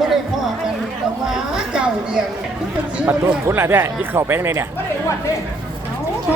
ก็ได้พ่อกันแต่ว่าเจ้าเดียวประตูคุณอะไรเนี่ยที่เข้าไปข้างในเนี่ย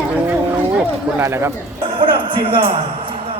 โอ้คุณอะไรนะครับผู้นำทีมงาน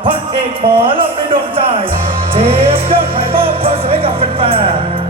พักเอกหมอลำในดวงใจเทปยอดขายมอบความสุขให้กับแฟนๆ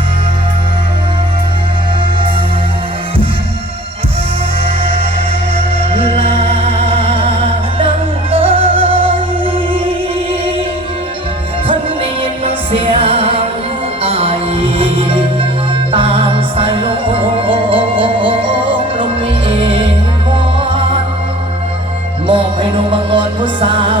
อบให้หนุ่มบางอ่อนผู้สาว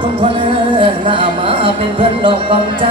คนคนหน้ามาเป็นเพื่อนดอกกำใจ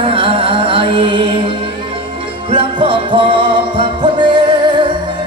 และขอขอบพระคุณ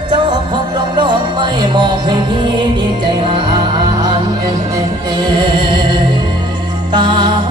เจ้าของดอกดอกไม้มอบให้พี่ดีใจหลายเอ็นเอ็นเอ็นตา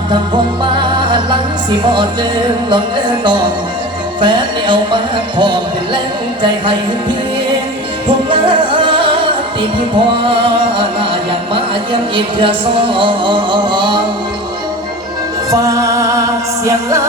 ทำพงมาหลังสิบอดลืมหลงเอินดอกแฟนเดียวมาพร้อมเป็นแรงใจให้พี่ผมลา ตีพี่พอหน้าอยากมาเยี่ยมอีกเพื่อสองฝากเสียงลา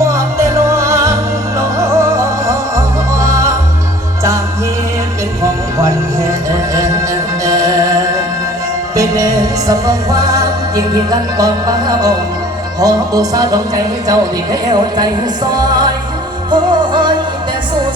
บอกแต่น้องน้องจากที่เป็นของขวัญแท้เป็นสมองความจริงที่กันก่อนป้าองขอบูชาดวงใจให้เจ้าที่แก้วใจซอย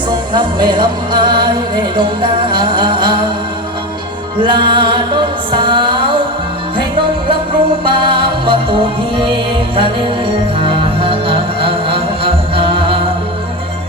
โอ้ยแต่สู้ส่งทำไม่ลำอายในดวงดาวลาน้องสาว ให้น้องรับรู้บางว่าตัวพี่ทะเลหา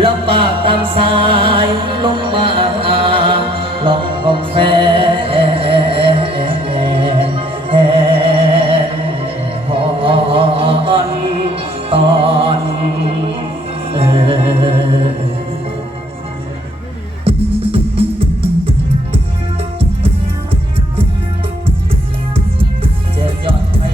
แล้วปากตามสายลงมาลองกองแฟ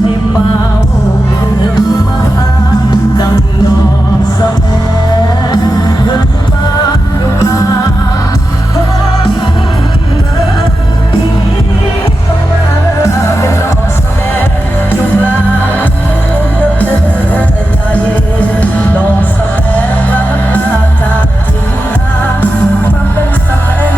ใช่เปล่า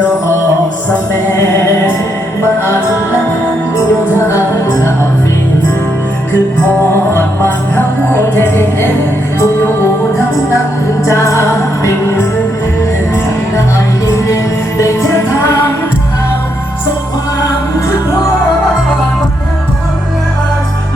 ดอกสแมบ้านนั้นอยู่ทางคาฟินคือพอดบานทั้งเทผู้อยู่ทั้งนั้นจะเป็นฉันได้ได้แค่ทางข่าวส่งความคือพ่อ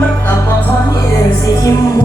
มันกลับมาคอยสิม